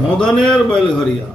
মদনের বেলঘরিয়া।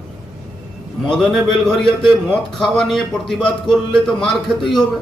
মদনে বেলঘরিয়াতে মদ খাওয়া নিয়ে প্রতিবাদ করলে তো মার খেতেই হবে।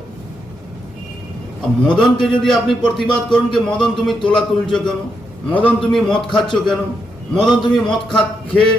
আর মদনকে যদি আপনি প্রতিবাদ করেন কি মদন তুমি তোলা তুলছো কেন? মদন তুমি মদ খাচ্ছ কেন? মদন তুমি মদ খা খেয়ে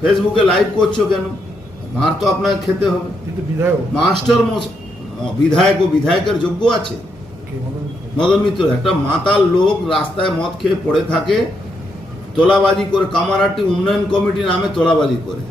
ফেসবুকে লাইভ করছ কেন? মার তো আপনাকে খেতে হবে। কিন্তু বিধায়ক মাস্টার বিধায়ক ও বিধায়কের যোগ্য আছে। মদন মদন মিত্র একটা মাতাল লোক রাস্তায় মদ খেয়ে পড়ে থাকে। তোলাবাজি করে কামারহাটি উন্নয়ন কমিটি নামে তোলাবাজি করে।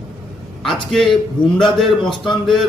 আজকে গুন্ডাদের মস্তানদের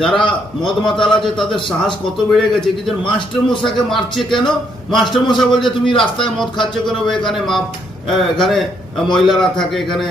যারা মদ মাতাল আছে তাদের সাহস কত বেড়ে গেছে কি যে মাস্টার মশাকে মারছে কেন? মাস্টার মশা বলছে তুমি রাস্তায় মদ খাচ্ছ কেন এখানে মা আহ, এখানে মহিলারা থাকে এখানে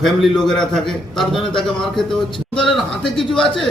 ফ্যামিলি লোকেরা থাকে। তার জন্য তাকে মার খেতে হচ্ছে। হাতে কিছু আছে।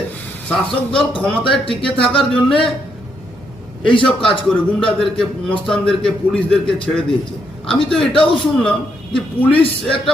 শাসক দল ক্ষমতায় টিকে থাকার জন্যে এইসব কাজ করে গুন্ডাদেরকে, মস্তানদেরকে, পুলিশদেরকে ছেড়ে দিয়েছে। আমি তো এটাও শুনলাম যে পুলিশ একটা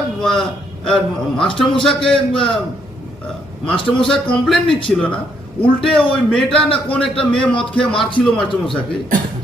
মাস্টারমশাকে মাস্টারমশাই কমপ্লেন নিচ্ছিল না। উল্টে ওই মেয়েটা না কোন একটা মেয়ে মদ খেয়ে মারছিল মাস্টারমশাকে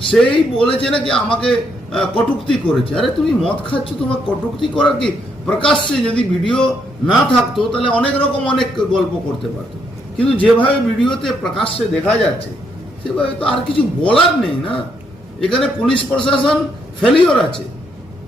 সেই বলেছে নাকি আমাকে কটুক্তি করেছে। আরে তুমি মদ খাচ্ছ, তোমার কটুক্তি করার কি প্রকাশ্যে যদি ভিডিও না থাকতো, তাহলে অনেক রকম অনেক গল্প করতে পারতো। কিন্তু যেভাবে ভিডিওতে প্রকাশ্যে দেখা যাচ্ছে সেভাবে তো আর কিছু বলার নেই না। এখানে পুলিশ প্রশাসন ফেলিওর আছে।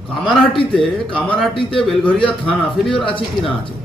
কামারহাটিতে কামারহাটিতে বেলঘরিয়া থানা ফেলিওর আছে কি না আছে?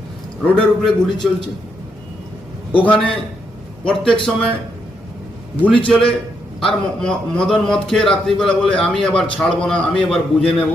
রোডের উপরে গুলি চলছে। ওখানে প্রত্যেক সময় গুলি চলে আর মদন মদ খেয়ে রাত্রিবেলা বলে, আমি আবার ছাড়বো না, আমি এবার বুঝে নেব।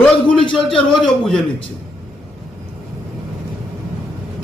রোজ গুলি চলছে রোজ ও বুঝে নিচ্ছে।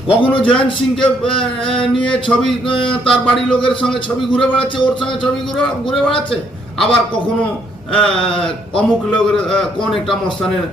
কখনো জয়ন্ত সিংকে নিয়ে ছবি তার বাড়ির লোকের সঙ্গে ছবি ঘুরে বেড়াচ্ছে ওর সঙ্গে ছবি ঘুরে ঘুরে বেড়াচ্ছে? আবার কখনো অমুক লোকের কোন একটা মস্তানের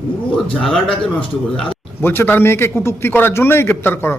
পুরো জায়গাটাকে নষ্ট করে বলছে তার মেয়েকে কুটুক্তি করার জন্যই গ্রেপ্তার করা।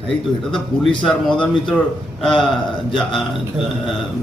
তাই তো এটা তো পুলিশ আর মদন মিত্র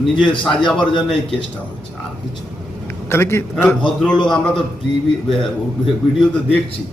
নিজে সাজাবার জন্য এই কেসটা হচ্ছে আর কিছু। তাহলে কি ভদ্রলোক আমরা তো টিভি ভিডিওতে দেখছি।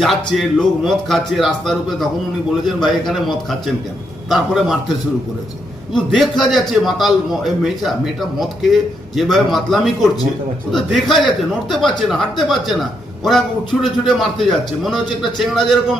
যাচ্ছে লোক মদ খাচ্ছে রাস্তার উপরে তখন উনি বলেছেন ভাই এখানে মদ খাচ্ছেন কেন? তারপরে মারতে শুরু করেছে। কিন্তু দেখা যাচ্ছে মাতাল মেয়েটা মেয়েটা মদ খেয়ে যেভাবে মাতলামি করছে দেখা যাচ্ছে নড়তে পারছে না হাঁটতে পারছে না। ওরা ছুটে ছুটে মারতে যাচ্ছে। মনে হচ্ছে একটা চেংড়া যেরকম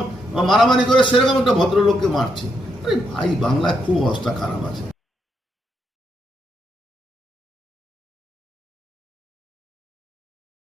মারামারি করে সেরকম একটা ভদ্রলোককে মারছে। আরে ভাই বাংলায় খুব অবস্থা খারাপ আছে।